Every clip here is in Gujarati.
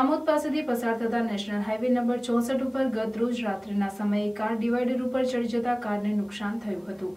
આમોદ પાસેથી પસાર થતા નેશનલ હાઈવે નંબર ચોસઠ ઉપર ગત રોજ રાત્રિના સમયે કાર ડિવાઈડર ઉપર ચડી જતા કારને નુકસાન થયું હતું.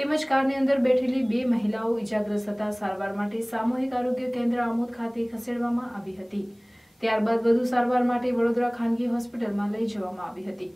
તેમજ કારની અંદર બેઠેલી બે મહિલાઓ ઇજાગ્રસ્ત થતા સારવાર માટે સામૂહિક આરોગ્ય કેન્દ્ર આમોદ ખાતે ખસેડવામાં આવી હતી. ત્યારબાદ વધુ સારવાર માટે વડોદરા ખાનગી હોસ્પિટલમાં લઈ જવામાં આવી હતી.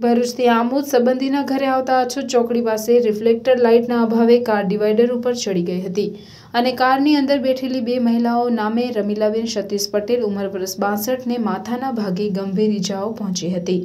ભરૂચથી આમોદ સંબંધીના ઘરે આવતા અછત ચોકડી પાસે રિફ્લેક્ટર લાઇટના અભાવે કાર ડિવાઈડર ઉપર ચડી ગઈ હતી અને કારની અંદર બેઠેલી બે મહિલાઓ નામે રમીલાબેન સતીશ પટેલ ઉંમર વર્ષ બાસઠને માથાના ભાગે ગંભીર ઈજાઓ પહોંચી હતી.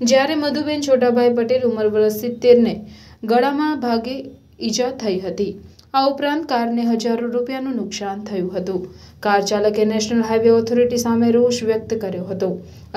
જ્યારે મધુબેન છોટાભાઈ પટેલ ઉંમર વર્ષ સિત્તેરને ગળામાં ભાગે ઈજા થઈ હતી. આ ઉપરાંત કારને હજારો રૂપિયાનું નુકસાન થયું હતું. કાર ચાલકે નેશનલ હાઈવે ઓથોરિટી સામે રોષ વ્યક્ત કર્યો હતો.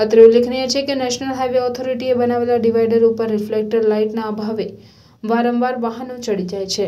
અત્રે ઉલ્લેખનીય છે કે નેશનલ હાઈવે ઓથોરિટીએ બનાવેલા ડિવાઈડર ઉપર રિફ્લેક્ટર લાઇટના અભાવે વારંવાર વાહનો ચડી જાય છે,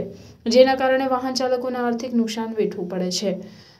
જેના કારણે વાહન ચાલકોને આર્થિક નુકસાન વેઠવું પડે છે.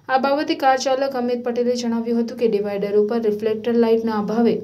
આ બાબતે કાર ચાલક અમિત પટેલે જણાવ્યું હતું કે ડિવાઈડર ઉપર રિફ્લેક્ટર લાઇટના અભાવે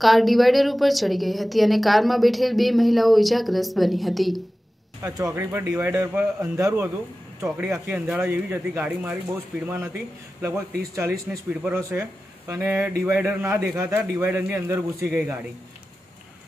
કાર ડિવાઈડર ઉપર ચડી ગઈ હતી અને કારમાં બેઠેલ બે મહિલાઓ ઇજાગ્રસ્ત બની હતી. આ ચોકડી પર ડિવાઈડર પર અંધારું હતું. ચોકડી આખી અંધારા જેવી જ હતી. ગાડી મારી બહુ સ્પીડમાં નથી લગભગ ત્રીસ ચાલીસની સ્પીડ પર હશે. અને ડિવાઈડર ના દેખાતા ડિવાઈડરની અંદર ઘૂસી ગઈ ગાડી.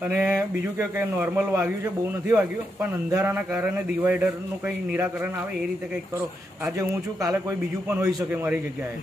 અને બીજું કે કે નોર્મલ વાગ્યું છે. બહુ નથી વાગ્યું. પણ અંધારાના કારણે ડિવાઈડરનું કંઈ નિરાકરણ આવે એ રીતે કંઈક કરો. આજે હું છું. કાલે કોઈ બીજું પણ હોઈ શકે મારી જગ્યાએ.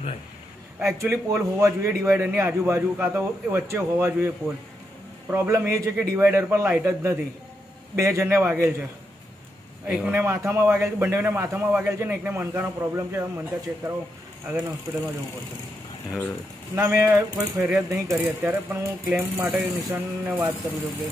એકચ્યુઅલી પોલ હોવા જોઈએ ડિવાઈડરની આજુબાજુ કાં તો વચ્ચે હોવા જોઈએ પોલ પ્રોબ્લેમ એ છે કે ડિવાઈડર પર લાઇટ જ નથી. બે જણને વાગેલ છે. એકને માથામાં વાગેલ છે બંનેને માથામાં વાગેલ છે ને એકને મણકાનો પ્રોબ્લેમ છે મણકા ચેક કરાવો આગળ હોસ્પિટલમાં જવું પડશે. ના મેં કોઈ ફરિયાદ નહીં કરી અત્યારે પણ હું ક્લેમ માટે નિશાનને વાત કરું છું કે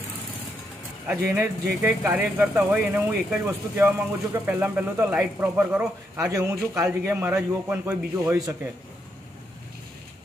આ જેને જે કંઈ કાર્ય કરતા હોય એને હું એક જ વસ્તુ કહેવા માંગુ છું કે પહેલાં પહેલું તો લાઇટ પ્રોપર કરો. આજે હું છું કાલ જગ્યાએ મારા જેવો પણ કોઈ બીજો હોઈ શકે.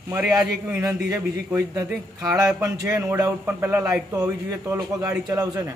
મારી આજ એક વિનંતી છે બીજી કોઈ જ નથી. ખાડા પણ છે નો ડાઉટ પણ પહેલાં લાઇટ તો હોવી જોઈએ તો લોકો ગાડી ચલાવશે ને.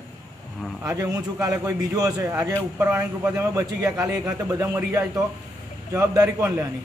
આજે હું છું, કાલે કોઈ બીજું હશે. આજે ઉપરવાળાની કૃપાથી અમે બચી ગયા. કાલે એક હાથે બધા મરી જાય તો જવાબદારી કોણ લેવાની?